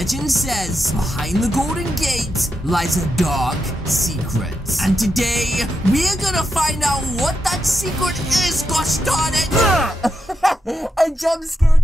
legend says behind the Golden Gate lies a dark secret. And today, we're gonna find out what that secret is, gosh darn it! I jump scared.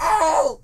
Ow!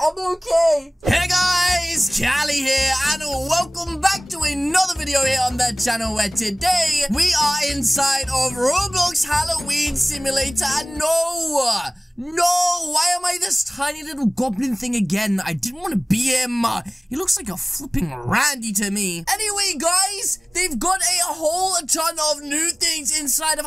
I'm okay. Hey guys, Callie here, and welcome back to another video here on the channel where today we are inside of Roblox Halloween Simulator. And no, no, why am I this tiny little goblin thing again? I didn't want to be him. He looks like a flipping Randy to me. Anyway, guys, they've got a whole ton of new things inside of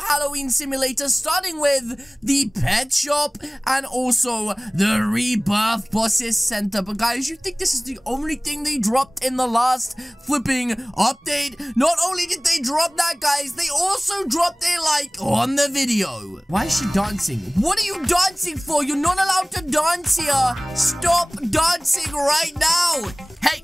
Halloween Simulator, starting with the pet shop and also the Rebirth Bosses Center. But guys, you think this is the only thing they dropped in the last flipping update? Not only did they drop that, guys, they also dropped a like on the video. Why is she dancing? What are you dancing? Dancing for? You're not allowed to dance here. Stop dancing right now. Hey,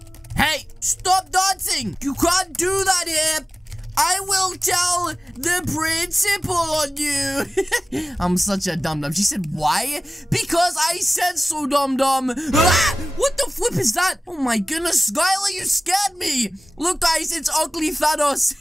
hey, stop dancing. You can't do that here. I will tell the principal on you. I'm such a dum-dum. She said, why? Because I said so, dum-dum. Ah! What the flip is that? Oh my goodness, Skylar, you scared me. Look, guys, it's Ugly Thanos.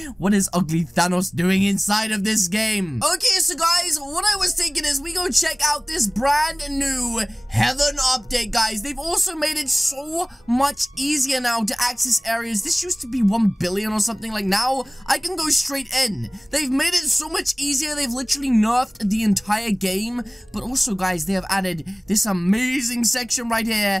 what is Ugly Thanos doing inside of this game? Okay, so guys, what I was thinking is we go check out this brand new Heaven update, guys. They've also made it so much easier now to access areas. This used to be 1 billion or something. Like now, I can go straight in. They've made it so much easier. They've literally nerfed the entire game. But also, guys, they have added this amazing section right here,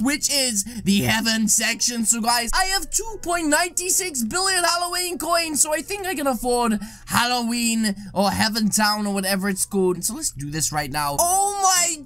which is the Heaven section. So, guys, I have 2.96 billion Halloween coins, so I think I can afford Halloween or Heaven Town or whatever it's called. So let's do this right now. Oh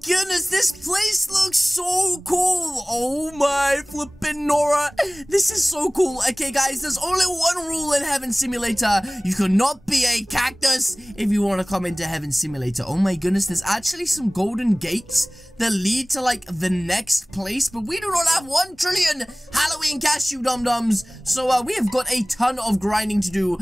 goodness, this place looks so cool. Oh my flipping Nora. This is so cool. Okay, guys, there's only one rule in Heaven Simulator. You cannot be a cactus if you want to come into Heaven Simulator. Oh my goodness, there's actually some golden gates that lead to like the next place, but we do not have one trillion Halloween cashew dum-dums, so uh, we have got a ton of grinding to do,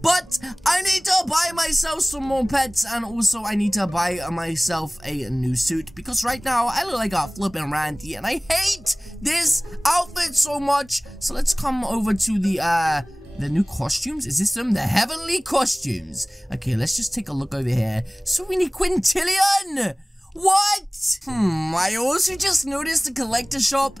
but I need to buy myself some more pets, and also I need to buy myself a new suit, because right now I look like a flipping Randy, and I hate this outfit so much, so let's come over to the, uh, the new costumes? Is this them? The heavenly costumes. Okay, let's just take a look over here. So we need Quintillion! What? Hmm, I also just noticed the collector shop,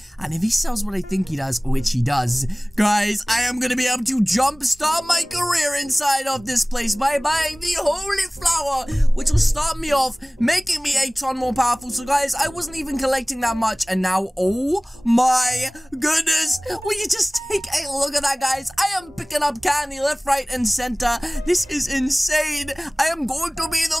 and if he sells what I think he does, which he does, guys, I am gonna be able to jumpstart my career inside of this place by buying the Holy Flower, which will start me off, making me a ton more powerful. So, guys, I wasn't even collecting that much, and now, oh my goodness, will you just take a look at that, guys? I am picking up candy left, right, and center. This is insane. I am going to be the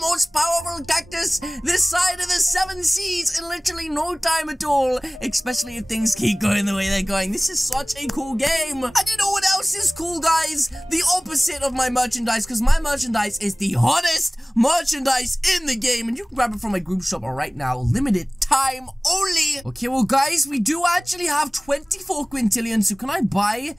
most powerful cactus this side of the seven seas in literally no time at all. Especially if things keep going the way they're going. This is such a cool game. And you know what else is cool, guys? The opposite of my merchandise, because my merchandise is the hottest merchandise in the game. And you can grab it from my group shop right now. Limited time only. Okay, well, guys, we do actually have 24 quintillion. So can I buy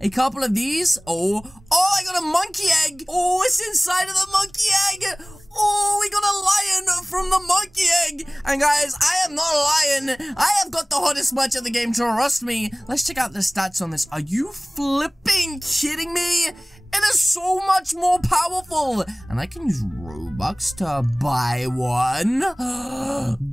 a couple of these? Oh, oh, I got a monkey egg. Oh, it's inside of the monkey egg. Oh, we got a lion from the monkey egg. And guys, I am not a lion. I have got the hottest merch in the game, trust me. Let's check out the stats on this. Are you flipping kidding me? It is so much more powerful. And I can use Robux to buy one.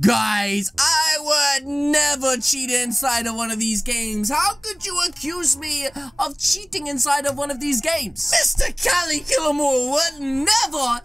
Guys, I would never cheat inside of one of these games. How could you accuse me of cheating inside of one of these games? Mr. Callie Killamore would never,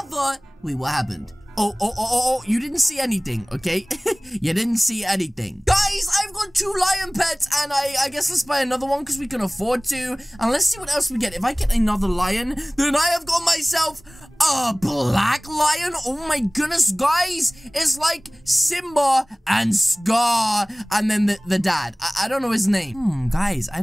ever... Wait, what happened? Oh, oh, oh, oh, oh, you didn't see anything, okay? you didn't see anything. Guys, I've got two lion pets, and I, I guess let's buy another one because we can afford to. And let's see what else we get. If I get another lion, then I have got myself a black lion? Oh my goodness, guys. It's like Simba and Scar and then the, the dad. I, I don't know his name. Hmm, guys, I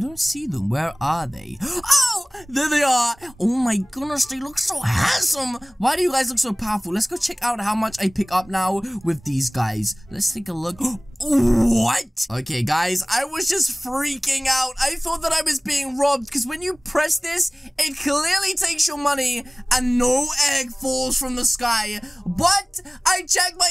don't see them. Where are they? Oh, there they are. Oh my goodness, they look so handsome. Why do you guys look so powerful? Let's go check out how much I pick up now with these guys. Let's take a look. What? Okay, guys, I was just freaking out. I thought that I was being robbed because when you press this, it clearly takes your money and no egg falls from the sky. But I checked my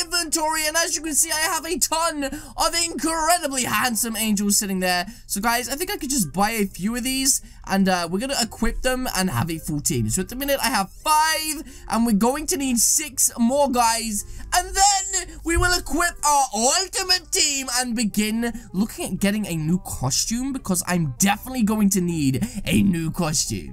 inventory and as you can see, I have a ton of incredibly handsome angels sitting there. So guys, I think I could just buy a few of these and uh, we're gonna equip them and have a full team. So at the minute I have five, and we're going to need six more guys, and then we will equip our ultimate team and begin looking at getting a new costume because I'm definitely going to need a new costume.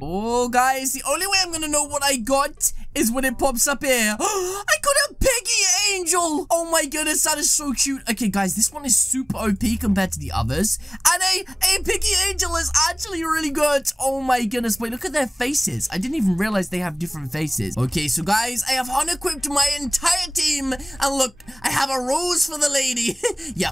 Oh, guys, the only way I'm gonna know what I got is when it pops up here. I got a piggy angel. Oh my goodness, that is so cute. Okay, guys, this one is super OP compared to the others, and a a piggy angel is actually really good. Oh my goodness. Wait, look at their faces. I didn't even realize they have different faces. Okay, so guys, I have unequipped my entire team. And look, I have a rose for the lady. yeah,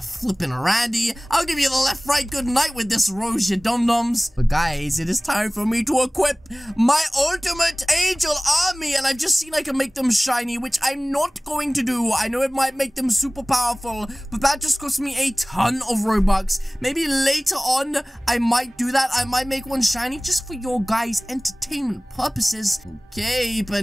flipping Randy. I'll give you the left, right, good night with this rose, you dum-dums. But guys, it is time for me to equip my ultimate angel army. And I've just seen I can make them shiny, which I'm not going to do. I know it might make them super powerful, but that just cost me a ton of Robux. Maybe later on, I might do that. I might make one shiny just for your guys' entertainment purposes. Okay, but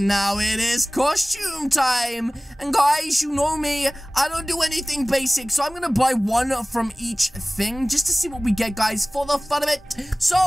now it is costume time. And guys, you know me, I don't do anything basic, so I'm gonna buy one from each thing just to see what we get, guys, for the fun of it. So,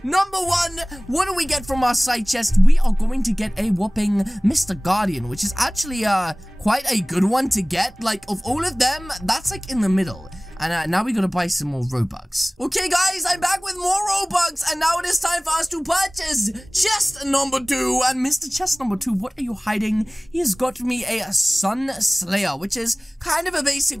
number one, what do we get from our side chest? We are going to get a whopping Mr. Guardian, which is actually uh, quite a good one to get. Like, of all of them, that's like in the middle. And uh, now we gotta buy some more Robux. Okay, guys, I'm back with more Robux. And now it is time for us to purchase chest number two. And Mr. Chest number two, what are you hiding? He has got me a Sun Slayer, which is kind of a basic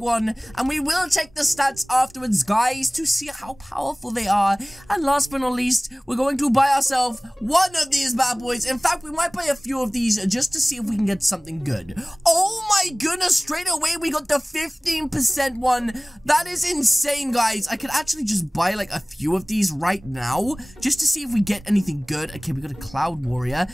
one. And we will check the stats afterwards, guys, to see how powerful they are. And last but not least, we're going to buy ourselves one of these bad boys. In fact, we might buy a few of these just to see if we can get something good. Oh my goodness, straight away we got the 15% one. That insane, guys. I could actually just buy, like, a few of these right now, just to see if we get anything good. Okay, we got a Cloud Warrior.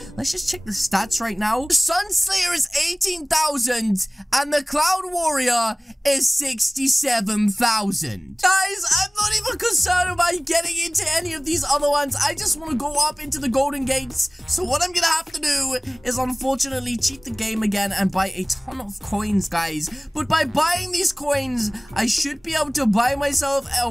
Let's just check the stats right now. Sun Slayer is 18,000, and the Cloud Warrior is 67,000. Guys, I'm not even concerned about getting into any of these other ones. I just want to go up into the Golden Gates. So what I'm going to have to do is, unfortunately, cheat the game again and buy a ton of coins, guys. But by buying these coins, I should be able to buy myself a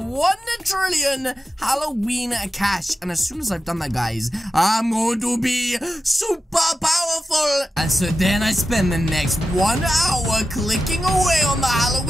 1 trillion Halloween cash. And as soon as I've done that, guys, I'm going to be super powerful. And so then I spend the next one hour clicking away on the Halloween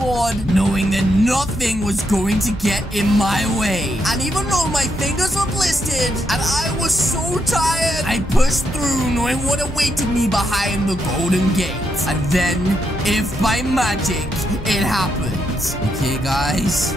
board, knowing that nothing was going to get in my way. And even though my fingers were blistered and I was so tired, I pushed through knowing what awaited me behind the golden gate. And then, if by magic, it happens. Okay, guys.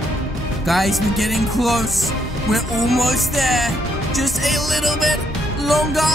Guys, we're getting close. We're almost there. Just a little bit longer.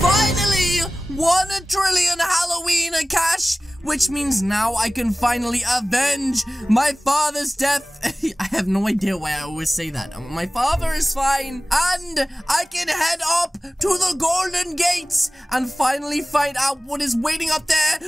Finally, one trillion Halloween cash which means now I can finally avenge my father's death. I have no idea why I always say that. Um, my father is fine, and I can head up to the Golden Gates and finally find out what is waiting up there.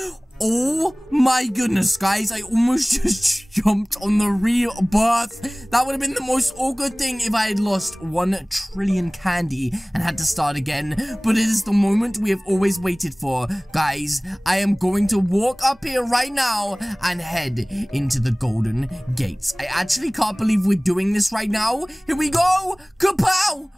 Oh my goodness, guys. I almost just jumped on the rebirth. That would have been the most awkward thing if I had lost one trillion candy and had to start again. But it is the moment we have always waited for. Guys, I am going to walk up here right now and head into the golden gates. I actually can't believe we're doing this right now. Here we go. Kapow!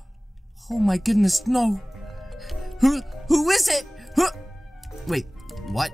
Oh my goodness, no. Who, who is it? Who? Wait, what?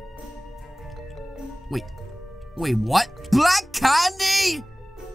Wait. What? Black candy?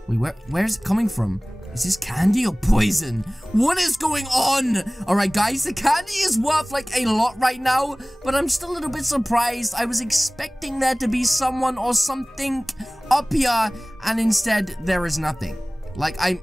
Wait, where, where is it coming from? Is this candy or poison? What is going on? Alright, guys, the candy is worth, like, a lot right now, but I'm still a little bit surprised. I was expecting there to be someone or something up here, and instead, there is nothing. Like, I'm...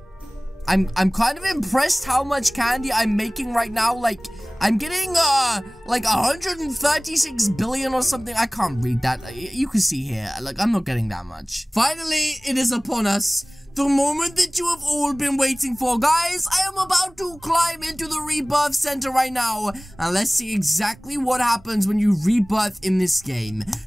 I'm I'm kind of impressed how much candy I'm making right now. Like, I'm getting, uh, like 136 billion or something. I can't read that. You can see here. Like, I'm not getting that much. Finally, it is upon us. the moment that you have all been waiting for. Guys, I am about to climb into the rebirth center right now. And let's see exactly what happens when you rebirth in this game.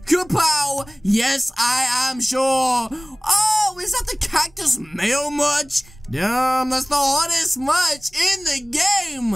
Kapow! Yes, I am sure. Oh, is that the cactus mail much? Damn, that's the hottest much in the game.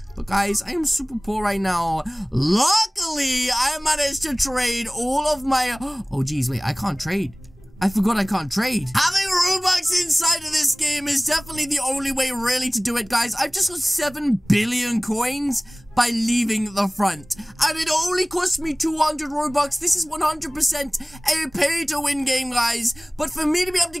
But guys, I am super poor right now. Luckily, I managed to trade all of my... Oh, geez, wait, I can't trade. I forgot I can't trade. Having Robux inside of this game is definitely the only way really to do it, guys. I've just got 7 billion coins by leaving the front. And it only cost me 200 Robux. This is 100% a pay-to-win game, guys. But for me to be able to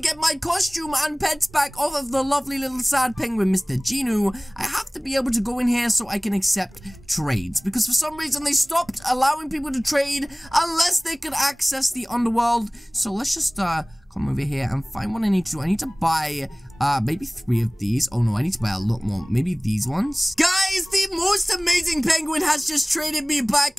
get my costume and pets back off of the lovely little sad penguin, Mr. Geno, I have to be able to go in here so I can accept trades. Because for some reason, they stopped allowing people to trade unless they could access the underworld. So let's just uh, come over here and find what I need to do. I need to buy uh, maybe three of these. Oh no, I need to buy a lot more. Maybe these ones. Guys, the most amazing penguin has just traded me back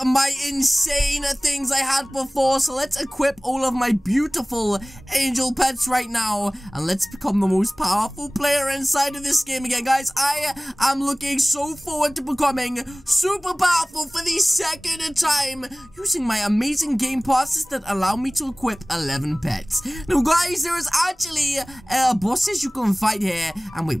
my insane things I had before. So let's equip all of my beautiful angel pets right now. And let's become the most powerful player inside of this game again, guys. I am looking so forward to becoming super powerful for the second time using my amazing game passes that allow me to equip 11 pets. Now, guys, there is actually uh, bosses you can can fight here. And wait,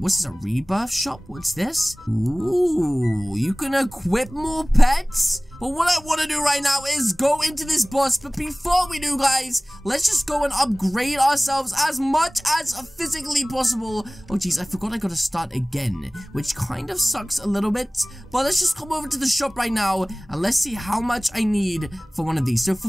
what's this, a rebirth shop? What's this? Ooh, you can equip more pets? But what I want to do right now is go into this boss. But before we do, guys, let's just go and upgrade ourselves as much as physically possible. Oh, jeez, I forgot I got to start again, which kind of sucks a little bit. But let's just come over to the shop right now, and let's see how much I need for one of these. So for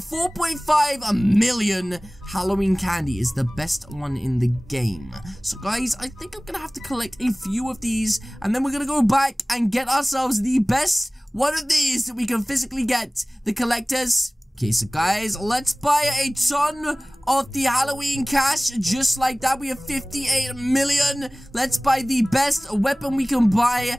4.5 million, Halloween candy is the best one in the game. So, guys, I think I'm going to have to collect a few of these, and then we're going to go back and get ourselves the best one of these that we can physically get. The collectors. Okay, so guys, let's buy a ton of the Halloween cash just like that. We have 58 million. Let's buy the best weapon we can buy.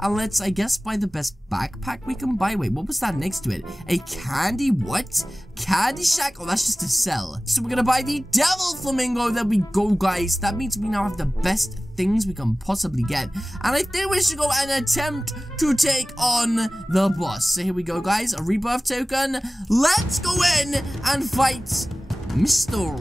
And let's, I guess, buy the best backpack we can buy. Wait, what was that next to it? A candy? What? Candy Shack? Oh, that's just to sell. So we're gonna buy the Devil Flamingo. There we go, guys. That means we now have the best things we can possibly get. And I think we should go and attempt to take on the boss. So here we go, guys. A rebirth token. Let's go in and fight Mr.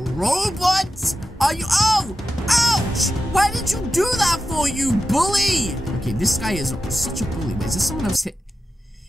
Robot? Are you- Oh! Ouch! Why did you do that for, you bully? Okay, this guy is such a bully. Wait, is there someone else hit?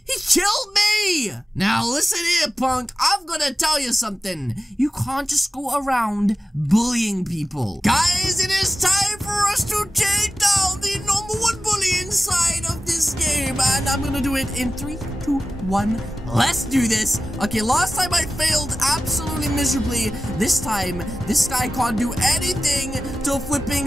He killed me! Now listen here, punk. I'm gonna tell you something. You can't just go around bullying people. Guys, it is time for us to take down the number one bully inside of this game. And I'm gonna do it in three, two, one. Let's do this. Okay, last time I failed absolutely miserably. This time, this guy can't do anything to flipping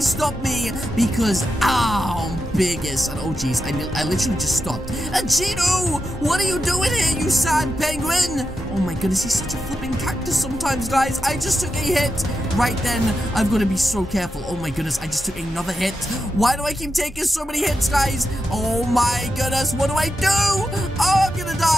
stop me because, ow, biggest. And oh, jeez, I, I literally just stopped. Uh, and Geno, what are you doing here, you sad penguin? Oh my goodness, he's such a flipping cactus sometimes, guys. I just took a hit. Right then, I've got to be so careful. Oh my goodness, I just took another hit. Why do I keep taking so many hits, guys? Oh my goodness, what do I do? Oh, I'm gonna die.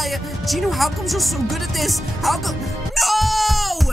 Geno, how come you're so good at this? How come? No!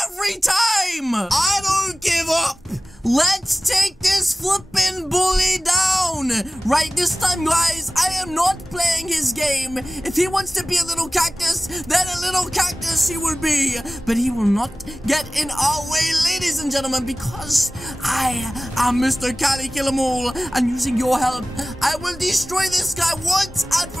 Every time! I don't give up! Let's take this flippin' bully down! Right this time, guys, I am not playing his game. If he wants to be a little cactus, then a little cactus he will be. But he will not get in our way, ladies and gentlemen, because I am Mr. Callie Kill 'Em All, and using your help, I will destroy this guy once and for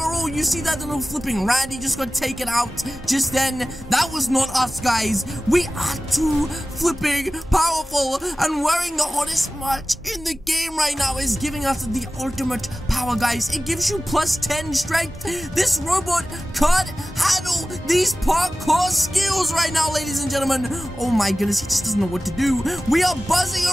all. You see that little flipping Randy just got taken out just then? That was not us, guys. We are too flipping powerful and wearing the hottest match in the game right now is giving us the ultimate power, guys. It gives you plus 10 strength. This robot can't handle these parkour skills right now, ladies and gentlemen. Oh my goodness, he just doesn't know what to do. We are buzzing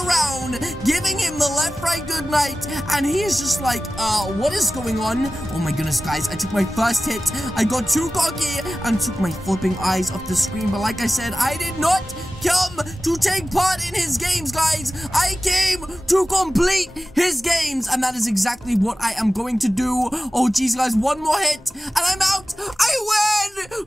around, giving him the left, right, good night, and he is just like, uh, what is going on? Oh my goodness, guys, I took my first hit. I got too cocky and took my flipping eyes off the screen, but like I said, I did not come to take part in his games, guys. I came to complete his games. And that is exactly what I am going to do. Oh, jeez, guys, one more hit and I'm out. I win.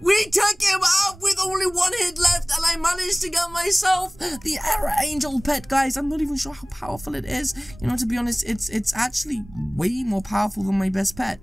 We took him out with only one hit left and I managed to get myself the Error Angel pet, guys. I'm not even sure how powerful it is. You know, to be honest, it's, it's actually way more powerful than my best pet.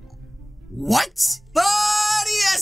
What? But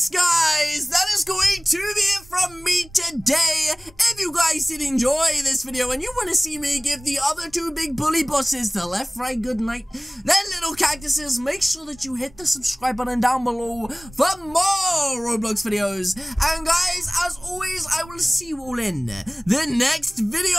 guys, that is going to be it from me today. If you guys did enjoy this video and you want to see me give the other two big bully bosses the left, right, good night, then little cactuses, make sure that you hit the subscribe button down below for more Roblox videos. And guys, as always, I will see you all in the next video.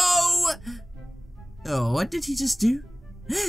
Oh, what did he just do?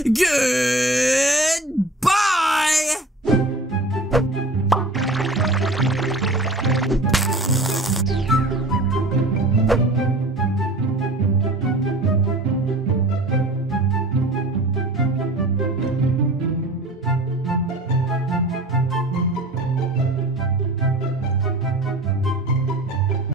Goodbye!